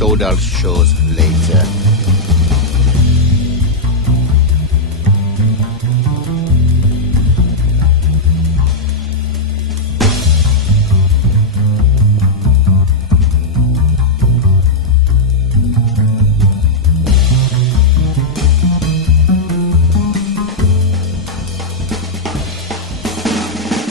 sold out shows later.